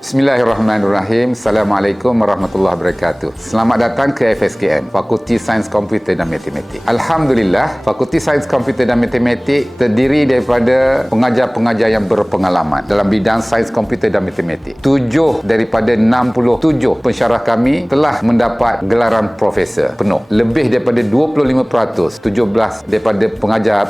Bismillahirrahmanirrahim. Assalamualaikum warahmatullahi wabarakatuh. Selamat datang ke FSKM, Fakulti Sains Komputer dan Matematik. Alhamdulillah, Fakulti Sains Komputer dan Matematik terdiri daripada pengajar-pengajar yang berpengalaman dalam bidang sains komputer dan matematik. Tujuh daripada 67 pensyarah kami telah mendapat gelaran profesor penuh. Lebih daripada 25%, 17 daripada pengajar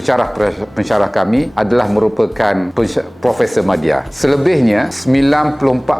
pensyarah pensyarah kami adalah merupakan profesor madya. Selebihnya 94 4%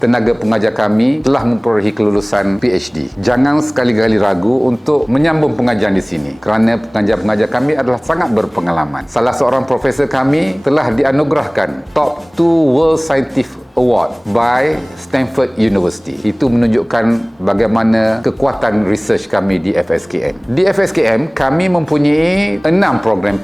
tenaga pengajar kami telah memperolehi kelulusan PhD. Jangan sekali-kali ragu untuk menyambung pengajian di sini kerana pengajar-pengajar kami adalah sangat berpengalaman. Salah seorang profesor kami telah dianugerahkan top 2 World Scientific Award by Stanford University. Itu menunjukkan bagaimana kekuatan research kami di FSKM. Di FSKM, kami mempunyai enam program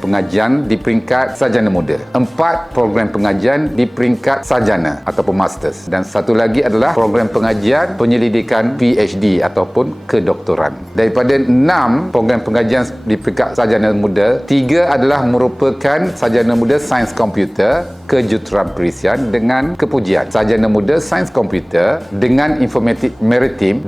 pengajian di peringkat sarjana muda. Empat program pengajian di peringkat sarjana ataupun masters. Dan satu lagi adalah program pengajian penyelidikan PhD ataupun kedoktoran. Daripada enam program pengajian di peringkat sarjana muda, tiga adalah merupakan sarjana muda sains komputer kejuruteraan perisian dengan kepujian. Sarjana muda sains komputer dengan informatik maritim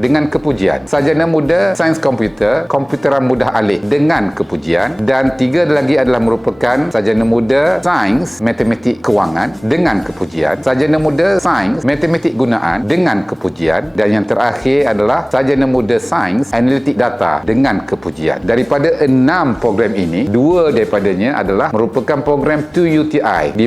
dengan kepujian. Sarjana muda sains komputer, komputeran mudah alih dengan kepujian dan tiga lagi adalah merupakan sarjana muda sains matematik kewangan dengan kepujian. Sarjana muda sains matematik gunaan dengan kepujian dan yang terakhir adalah sarjana muda sains analitik data dengan kepujian. Daripada enam program ini, dua daripadanya adalah merupakan program 2UTI di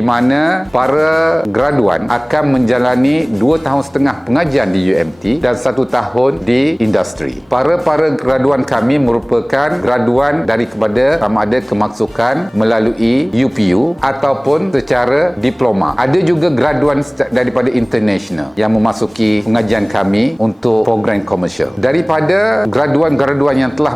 mana para graduan akan menjalani dua tahun setengah pengajian di UMT dan satu tahun di industri. Para-para graduan kami merupakan graduan dari kepada sama ada kemasukan melalui UPU ataupun secara diploma. Ada juga graduan daripada international yang memasuki pengajian kami untuk program komersial. Daripada graduan-graduan yang telah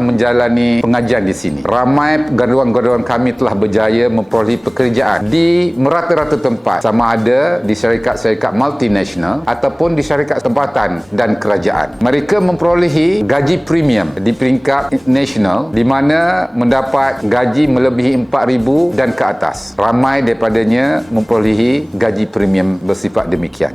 menjalani pengajian di sini, ramai graduan-graduan kami telah berjaya memperolehi pekerjaan di merata-rata tempat sama ada di syarikat-syarikat multinasional ataupun di syarikat tempatan dan kerajaan. Mereka memperolehi gaji premium di peringkat nasional di mana mendapat gaji melebihi 4000 dan ke atas. Ramai daripadanya memperolehi gaji premium bersifat demikian.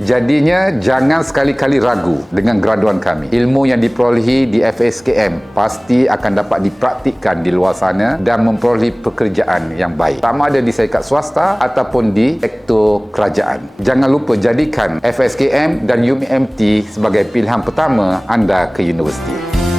Jadinya jangan sekali-kali ragu dengan graduan kami. Ilmu yang diperolehi di FSKM pasti akan dapat dipraktikkan di luar sana dan memperolehi pekerjaan yang baik. Sama ada di syarikat swasta ataupun di sektor kerajaan. Jangan lupa jadi jadikan FSKM dan UMT sebagai pilihan pertama anda ke universiti.